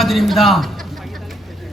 축하드립니다.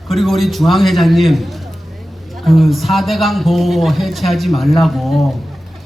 그리고 우리 중앙회장님, 그 4대강 보호 해체하지 말라고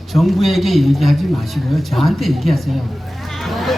정부에게 얘기하지 마시고요. 저한테 얘기하세요.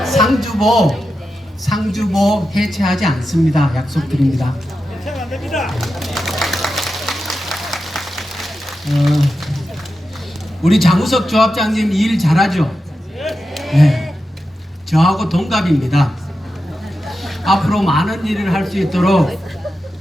상주보, 상주보 해체하지 않습니다. 약속드립니다. 어, 우리 장우석 조합장님 일 잘하죠? 네. 저하고 동갑입니다. 앞으로 많은 일을 할 수 있도록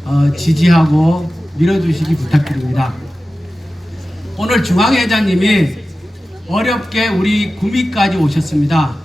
어, 지지하고 밀어주시기 부탁드립니다. 오늘 중앙회장님이 어렵게 우리 구미까지 오셨습니다.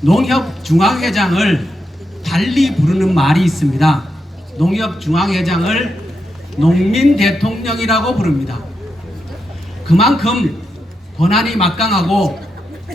농협 중앙회장을 달리 부르는 말이 있습니다. 농협 중앙회장을 농민 대통령이라고 부릅니다. 그만큼 권한이 막강하고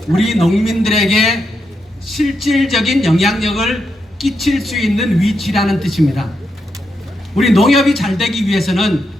우리 농민들에게 실질적인 영향력을 끼칠 수 있는 위치라는 뜻입니다. 우리 농협이 잘 되기 위해서는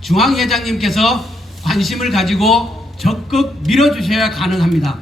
중앙회장님께서 관심을 가지고 적극 밀어주셔야 가능합니다.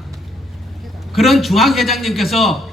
그런 중앙회장님께서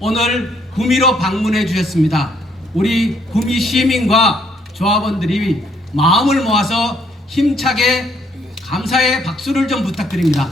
오늘 구미로 방문해 주셨습니다. 우리 구미 시민과 조합원들이 마음을 모아서 힘차게 감사의 박수를 좀 부탁드립니다.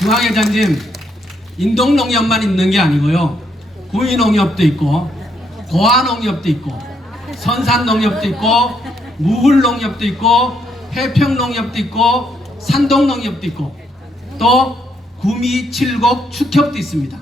중앙회장님, 인동농협만 있는 게 아니고요. 구미농협도 있고, 고아농협도 있고, 선산농협도 있고, 무울농협도 있고, 해평농협도 있고, 산동농협도 있고, 또 구미 칠곡 축협도 있습니다.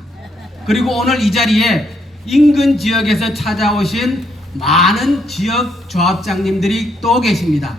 그리고 오늘 이 자리에 인근 지역에서 찾아오신 많은 지역 조합장님들이 또 계십니다.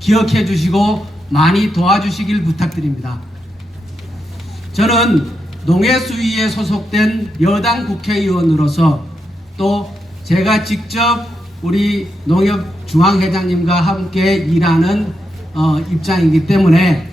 기억해 주시고 많이 도와주시길 부탁드립니다. 저는 농해수위에 소속된 여당 국회의원으로서 또 제가 직접 우리 농협 중앙회장님과 함께 일하는 어, 입장이기 때문에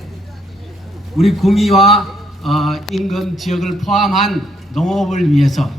우리 구미와 어, 인근 지역을 포함한 농업을 위해서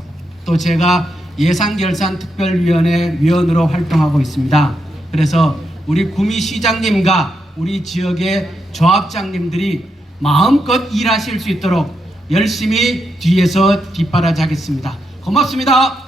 또 제가 예산결산특별위원회 위원으로 활동하고 있습니다. 그래서 우리 구미시장님과 우리 지역의 조합장님들이 마음껏 일하실 수 있도록 열심히 뒤에서 뒷바라지하겠습니다. 고맙습니다.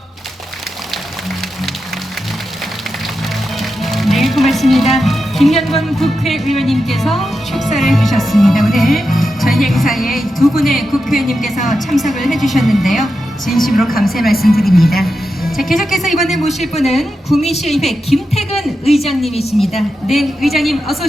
네, 고맙습니다. 김연건 국회의원님께서 축사를 해주셨습니다. 오늘 저희 행사에 두 분의 국회의원님께서 참석을 해주셨는데요. 진심으로 감사의 말씀드립니다. 자, 계속해서 이번에 모실 분은 구미시의회 김태근 의장님이십니다. 네, 의장님 어서